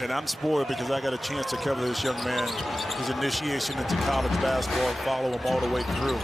And I'm spoiled because I got a chance to cover this young man, his initiation into college basketball, follow him all the way through.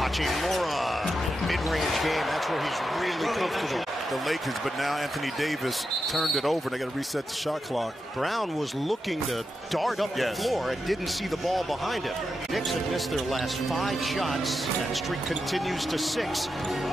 Hachimura, uh, mid-range game, that's where he's really comfortable. The Lakers, but now Anthony Davis turned it over. and They got to reset the shot clock. Brown was looking to dart up Yes. the floor and didn't see the ball behind him. Knicks have missed their last five shots. That streak continues to six.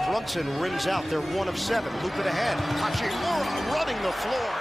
Brunson rims out. They're one of seven. Loop it ahead. Hachimura running the floor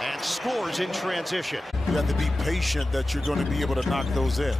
and scores in transition. You have to be patient that you're going to be able to knock those in.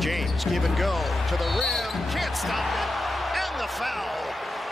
James give and go to the rim. Can't stop it. And the foul.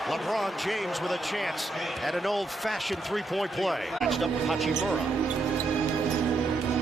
LeBron James with a chance at an old-fashioned three-point play. Matched up with Hachimura.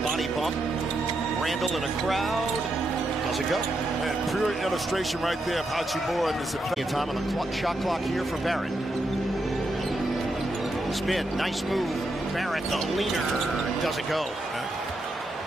Body bump. Randle in a crowd. Does it go? And pure illustration right there of Hachimura and his effect. In time on the clock, shot clock here for Barrett. Spin. Nice move. Barrett, the leaner. Doesn't go.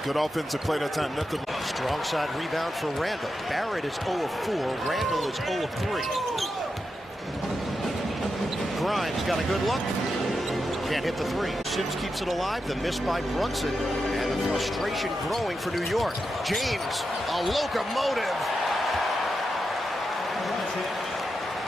Good offensive play that time. Nothing. Strong side rebound for Randle. Barrett is 0 of 4. Randle is 0 of 3. Grimes got a good look. Can't hit the three. Sims keeps it alive. The miss by Brunson. And the frustration growing for New York. James, a locomotive.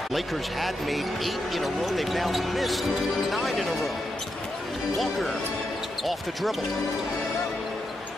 Lakers had made eight in a row. They've now missed nine in a row. Walker off the dribble.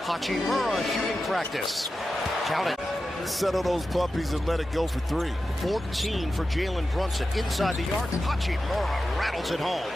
Hachimura shooting practice. Count it. Settle those puppies and let it go for three. 14 for Jalen Brunson. Inside the arc, Hachimura rattles it home.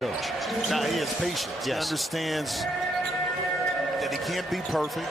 Coach. Now he has patience. He understands that he can't be perfect.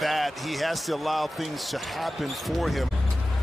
That he has to allow things to happen for him.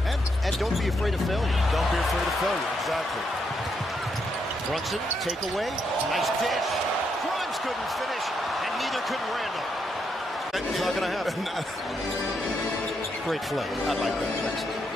And, and don't be afraid of failure. Don't be afraid of failure. Exactly. Brunson, takeaway. Nice dish. Grimes couldn't finish, and neither could Randle. It's not going to happen. Great play. I like that.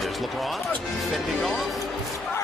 There's LeBron fending off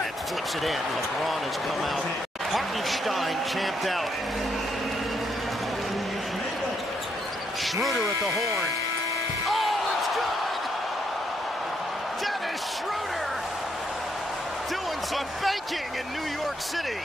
and flips it in. LeBron has come out. Hartenstein camped out. Schroeder at the horn. Oh, it's good! Dennis Schroeder doing some banking in New York City.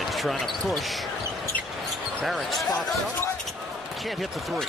It's trying to push. Barrett spots up. Can't hit the three.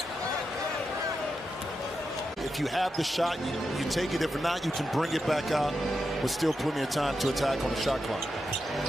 If you have the shot, you, you take it. If not, you can bring it back out with still plenty of time to attack on the shot clock.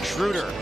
Schroeder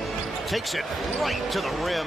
takes it right to the rim.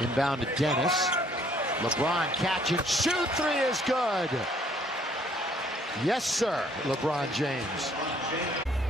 Inbound to Dennis. LeBron catch and shoot three is good. Yes, sir, LeBron James.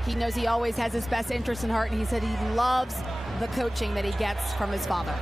He knows he always has his best interest in heart, and he said he loves the coaching that he gets from his father.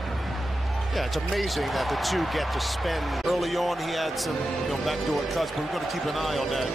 Yeah, it's amazing that the two get to spend. Early on, he had some you know, backdoor cuts, but we're going to keep an eye on that.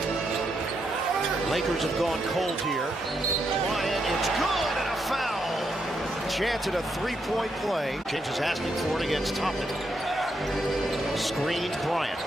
Lakers have gone cold here. Bryant, it's good and a foul. Chance at a three-point play. James is asking for it against Toppin. Screens Bryant.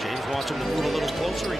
James wants him to move a little closer. He does.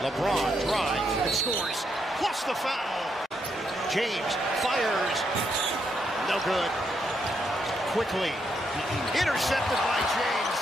LeBron drives and scores. Plus the foul. James fires. No good. Quickly. Intercepted by James.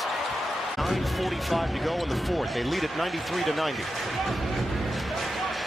9.45 to go in the fourth. They lead at 93 to 90.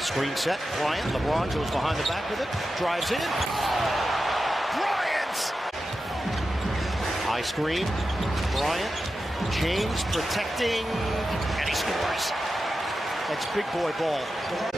Screen set. Bryant. LeBron goes behind the back with it. Drives in. Bryant! High screen. Bryant. James protecting. And he scores. That's big boy ball.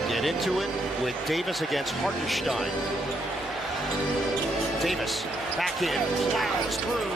Get into it with Davis against Hartenstein. Davis back in. Plows through.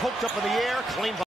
Poked up in the air. Clean by.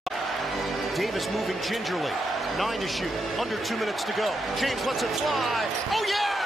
Davis moving gingerly. Nine to shoot. Under two minutes to go. James lets it fly. Oh, yeah!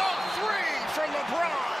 A three from LeBron.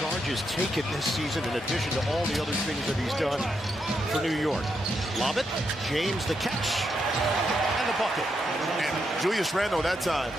Charges taken this season in addition to all the other things that he's done for New York. Lob it. James the catch. And the bucket. And Julius Randle that time.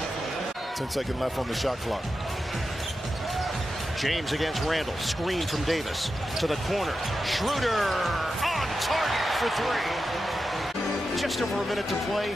10 seconds left on the shot clock. James against Randle. Screen from Davis. To the corner. Schroeder on target for three. Just over a minute to play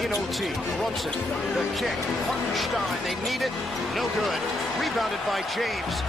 in OT. Brunson, the kick. Hartenstein, they need it. No good. Rebounded by James.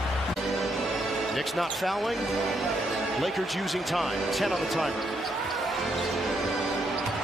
Knicks not fouling. Lakers using time. 10 on the timer.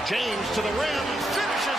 James to the rim. Finishes